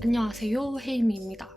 안녕하세요. 헤이미입니다.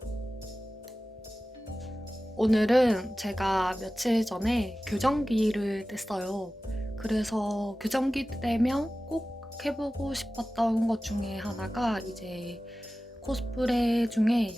오늘은 제가 며칠 전에 교정기를 뗐어요. 그래서 교정기 떼면 꼭 해보고 싶었던 것 중에 하나가 이제 코스프레 중에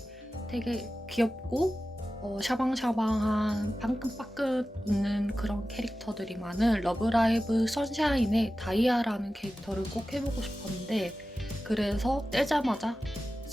되게 귀엽고 어, 샤방샤방한 방긋방긋 웃는 그런 캐릭터들이 많은 러브라이브 선샤인의 다이아라는 캐릭터를 꼭 해보고 싶었는데 그래서 떼자마자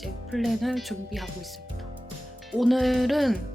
이제 플랜을 준비하고 있습니다. 오늘은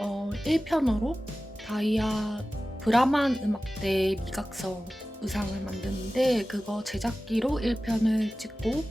어, 1편으로 다이아 브라만 음악대 미각성 의상을 만드는데 그거 제작기로 1편을 찍고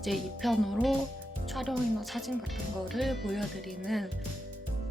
이제 2편으로 촬영이나 사진 같은 거를 보여드리는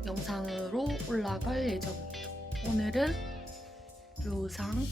영상으로 올라갈 예정이에요. 오늘은 이 의상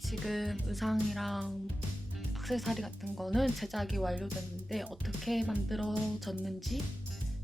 지금 의상이랑 액세서리 같은 거는 제작이 완료됐는데 어떻게 만들어졌는지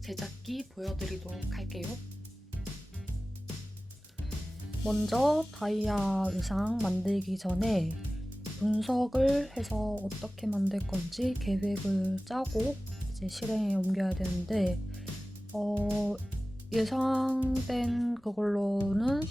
제작기 보여드리도록 할게요. 먼저 다이아 의상 만들기 전에 분석을 해서 어떻게 만들 건지 계획을 짜고 이제 실행에 옮겨야 되는데 어, 예상된 그걸로는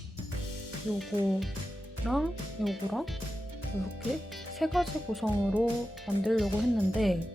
요거랑 요거랑 이렇게 세 가지 구성으로 만들려고 했는데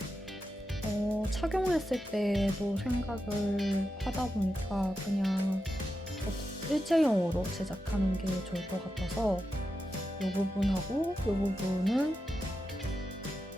어, 착용했을 때도 생각을 하다 보니까 그냥 일체형으로 제작하는 게 좋을 것 같아서 이 부분하고 이 부분은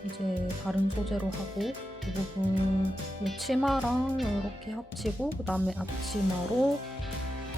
이제 다른 소재로 하고 이 부분 이 치마랑 이렇게 합치고 그 다음에 앞치마로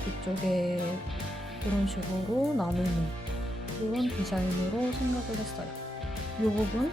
이쪽에 이런 식으로 나누는 이런 디자인으로 생각을 했어요. 이 부분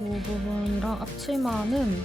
이 부분이랑 앞치마는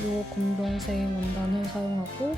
이 검정색 원단을 사용하고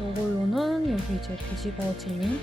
이걸로는 여기 이제 뒤집어지는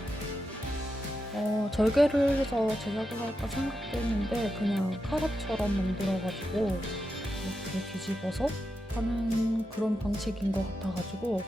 어, 절개를 해서 제작을 할까 생각도 했는데 그냥 카라처럼 만들어가지고 이렇게 뒤집어서 하는 그런 방식인 것 같아가지고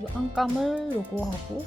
이 안감을 요거 하고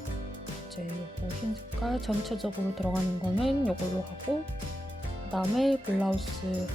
이제 요거 흰 색깔 전체적으로 들어가는 거는 요걸로 하고 그 다음에 블라우스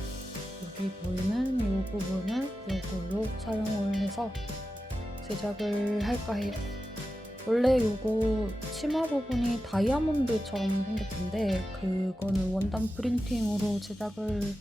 여기 보이는 이 부분은 요걸로 사용을 해서 제작을 할까 해요. 원래 요거 치마 부분이 다이아몬드처럼 생겼던데 그거는 원단 프린팅으로 제작을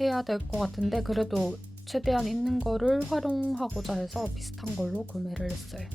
해야 될 것 같은데 그래도 최대한 있는 거를 활용하고자 해서 비슷한 걸로 구매를 했어요.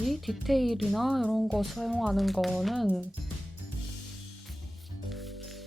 이 디테일이나 이런 거 사용하는 거는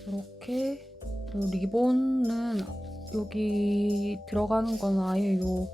이렇게 리본은 여기 들어가는 건 아예 요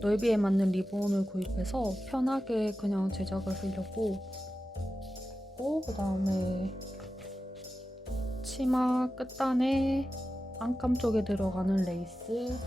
넓이에 맞는 리본을 구입해서 편하게 그냥 제작을 하려고. 그 다음에 치마 끝단에 안감 쪽에 들어가는 레이스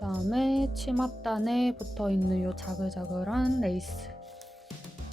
그 다음에 치맛단에 붙어있는 요 자글자글한 레이스.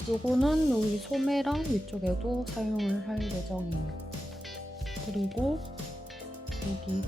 요거는 여기 소매랑 위쪽에도 사용을 할 예정이에요. 그리고 여기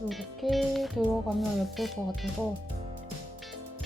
이렇게 들어가면 예쁠 것 같아서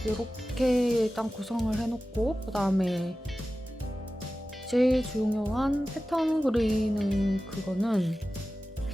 이렇게 일단 구성을 해놓고 그 다음에 제일 중요한 패턴 그리는 그거는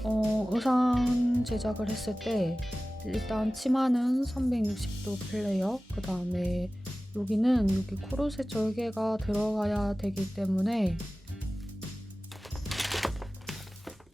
어, 의상 제작을 했을 때 일단 치마는 360도 플레이어 그 다음에 여기는 여기 코르셋 절개가 들어가야 되기 때문에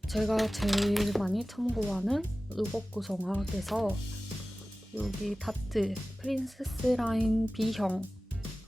제가 제일 많이 참고하는 의복 구성학에서 여기 다트 프린세스 라인 B형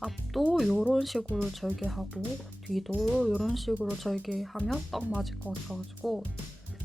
앞도 이런 식으로 절개하고 뒤도 이런 식으로 절개하면 딱 맞을 것 같아가지고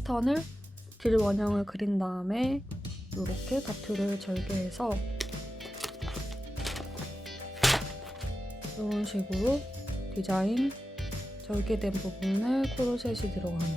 패턴을 길 원형을 그린 다음에 이렇게 다트를 절개해서 이런 식으로 디자인 절개된 부분에 코르셋이 들어가는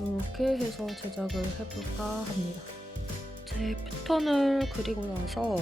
이렇게 해서 제작을 해볼까 합니다. 제 패턴을 그리고 나서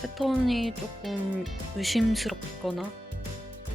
패턴이 조금 의심스럽거나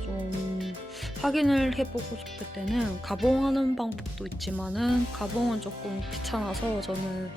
좀 확인을 해보고 싶을 때는 가봉하는 방법도 있지만은 가봉은 조금 귀찮아서 저는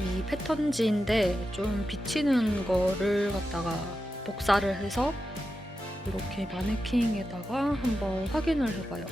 이 패턴지인데 좀 비치는 거를 갖다가 복사를 해서 이렇게 마네킹에다가 한번 확인을 해봐요.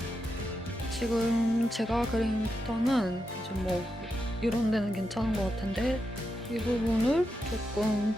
지금 제가 그린 패턴은 이제 뭐 이런 데는 괜찮은 것 같은데 이 부분을 조금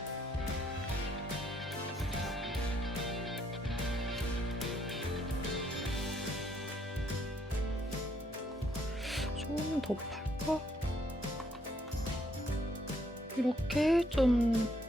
이렇게 좀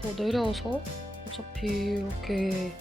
더 내려서 어차피 이렇게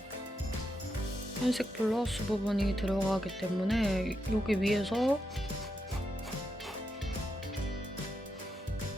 흰색 블러스 부분이 들어가기 때문에 여기 위에서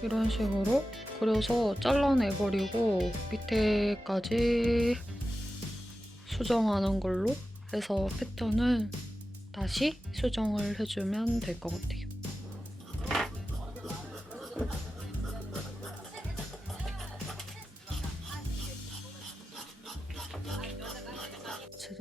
이런 식으로 그려서 잘라내버리고 밑에까지 수정하는 걸로 해서 패턴을 다시 수정을 해주면 될 것 같아요.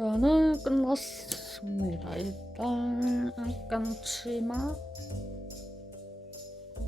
재단은 끝났습니다. 일단 안감 치마,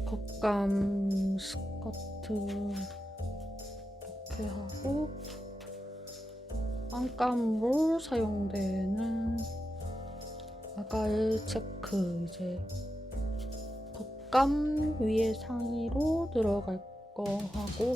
겉감 스커트 이렇게 하고 안감으로 사용되는 아가일 체크 이제 겉감 위에 상의로 들어갈 거 하고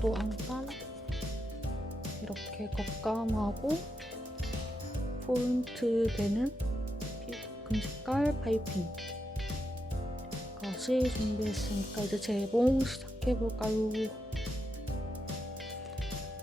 또 안감 이렇게 겉감하고 포인트 되는 금 색깔 파이핑 까지 준비했으니까 이제 재봉 시작해볼까요?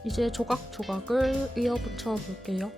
이제 조각조각을 이어 붙여 볼게요.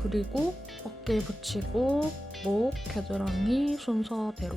그리고 어깨 붙이고 목, 겨드랑이 순서대로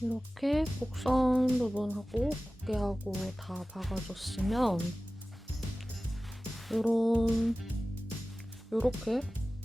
이렇게 곡선 부분하고 어깨하고 다 박아줬으면 요런 요렇게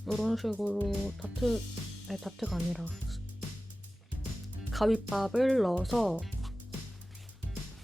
요런 식으로 다트 아니 다트가 아니라 가위밥을 넣어서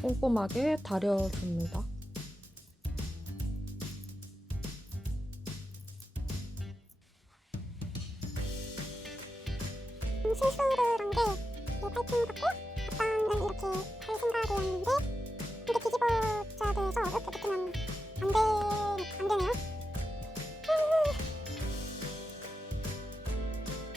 꼼꼼하게 다려줍니다.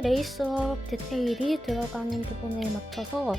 레이스업 디테일이 들어가는 부분에 맞춰서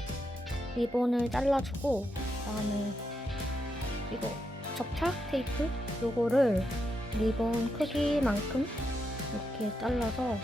리본을 잘라주고 그다음에 이거 접착 테이프 요거를 리본 크기만큼 이렇게 잘라서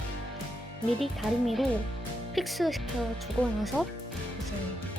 미리 다리미로 픽스 시켜주고 나서 이제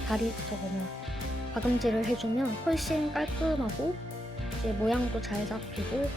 다리 저거는 박음질을 해주면 훨씬 깔끔하고 이제 모양도 잘 잡히고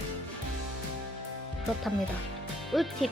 그렇답니다. 꿀팁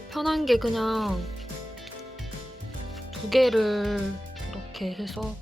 편한 게 그냥 두 개를 이렇게 해서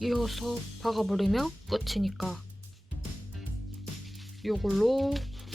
이어서 박아버리면 끝이니까 이걸로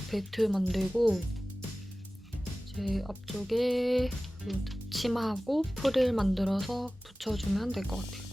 벨트 만들고 이제 앞쪽에 치마하고 프릴 만들어서 붙여주면 될 것 같아요.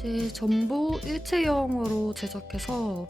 제 전부 일체형으로 제작해서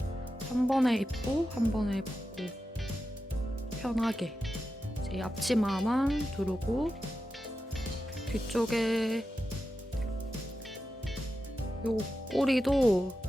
한 번에 입고 한 번에 벗고 편하게 이제 앞치마만 두르고 뒤쪽에 요 꼬리도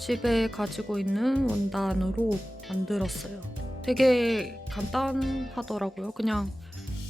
집에 가지고 있는 원단으로 만들었어요. 되게 간단하더라고요. 그냥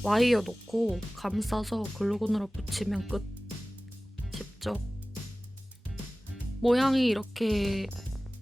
와이어 놓고 감싸서 글루건으로 붙이면 끝. 쉽죠? 모양이 이렇게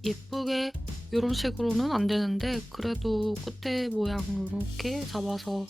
예쁘게 이런 식으로는 안 되는데 그래도 끝에 모양으로 이렇게 잡아서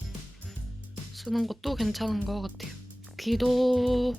쓰는 것도 괜찮은 것 같아요. 귀도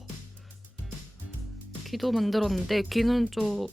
귀도 만들었는데 귀는 좀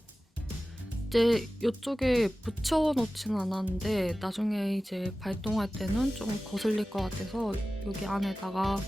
이제 이쪽에 붙여놓지는 않았는데 나중에 이제 발동할 때는 좀 거슬릴 것 같아서 여기 안에다가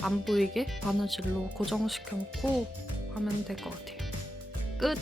안 보이게 바느질로 고정시켜 놓고 하면 될 것 같아요. 끝!